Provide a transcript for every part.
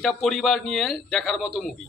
এটা পরিবার নিয়ে দেখার মতো মুভি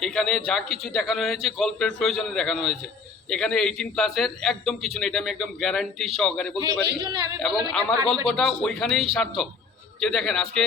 এখানে যা কিছু দেখানো হয়েছে গল্পের প্রয়োজনে দেখানো হয়েছে। এখানে এইটিন প্লাসের একদম কিছু নেই এটা আমি একদম গ্যারান্টি সহকারে বলতে হ্যাঁ, পারি। এবং আমার গল্পটা ওইখানেই সার্থক। যে দেখেন আজকে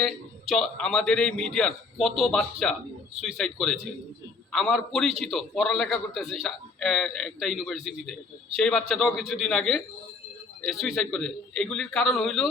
চ- আমাদের এই মিডিয়ার কত বাচ্চা সুইসাইড করেছে। আমার পরিচিত পড়ালেখা করতেছে একটা ইউনিভার্সিটিতে সেই বাচ্চাটাও কিছুদিন আগে সুইসাইড করে এগুলির কারণ হইল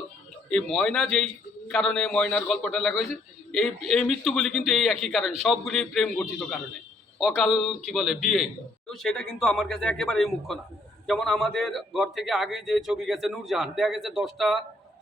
এই ময়না যেই কারণে ময়নার গল্পটা লেখা হয়েছে, এই এই মৃত্যুগুলি কিন্তু এই একই কারণ, সবগুলি প্রেম গঠিত কারণে। অকাল কি বলে, বিয়ে। তো সেটা কিন্তু আমার কাছে একেবারেই মুখ্য না। যেমন আমাদের ঘর থেকে আগে যে ছবি গেছে নূরজাহান, দেখা গেছে দশটা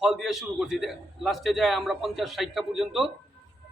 হল দিয়ে শুরু করছি। লাস্টে যায় আমরা পঞ্চাশ ষাটটা পর্যন্ত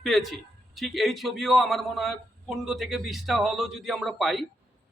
পেয়েছি। ঠিক এই ছবিও আমার মনে হয় পনেরো থেকে বিশটা হলও যদি আমরা পাই,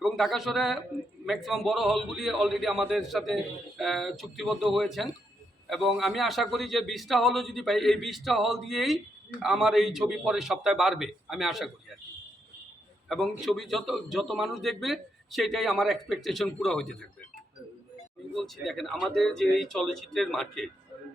এবং ঢাকা শহরে ম্যাক্সিমাম বড় হলগুলি অলরেডি আমাদের সাথে চুক্তিবদ্ধ হয়েছেন। এবং আমি আশা করি যে বিশটা হলও যদি পাই, এই বিশটা হল দিয়েই আমার এই ছবি পরের সপ্তাহে বাড়বে, আমি আশা করি আর কি। এবং ছবি যত যত মানুষ দেখবে সেটাই আমার এক্সপেকটেশন পুরো হইতে থাকবে। আমি বলছি, দেখেন, আমাদের যে এই চলচ্চিত্রের মার্কেট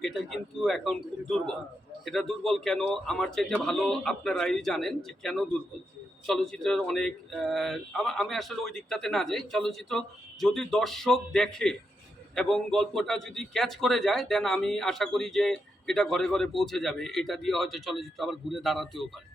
এটা কিন্তু এখন খুব দুর্বল। এটা দুর্বল কেন? আমার চাইতে ভালো আপনারাই জানেন যে কেন দুর্বল। চলচ্চিত্রের অনেক আমি আসলে ওই দিকটাতে না যাই। চলচ্চিত্র যদি দর্শক দেখে এবং গল্পটা যদি ক্যাচ করে যায় দেন আমি আশা করি যে এটা ঘরে ঘরে পৌঁছে যাবে। এটা দিয়ে হয়তো চলচ্চিত্র আবার ঘুরে দাঁড়াতেও পারে।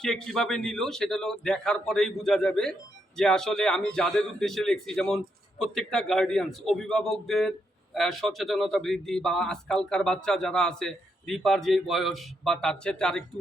কে কীভাবে নিল সেটা দেখার পরেই বোঝা যাবে যে আসলে আমি যাদের উদ্দেশ্যে লিখছি, যেমন প্রত্যেকটা গার্ডিয়ানস অভিভাবকদের সচেতনতা বৃদ্ধি বা আজকালকার বাচ্চা যারা আছে, রিপার যেই বয়স বা তার চেয়ে তার একটু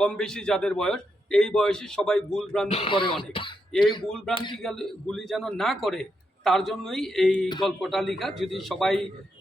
কম বেশি যাদের বয়স, এই বয়সে সবাই ভুল ভ্রান্তি করে অনেক। এই ভুল ভ্রান্তি গুলি যেন না করে তার জন্যই এই গল্পটা লেখা। যদি সবাই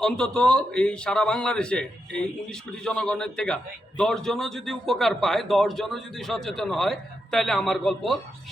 অন্তত এই সারা বাংলাদেশে এই উনিশ কোটি জনগণের থেকে দশজনও যদি উপকার পায়, দশজনও যদি সচেতন হয়, তাহলে আমার গল্প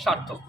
সার্থক।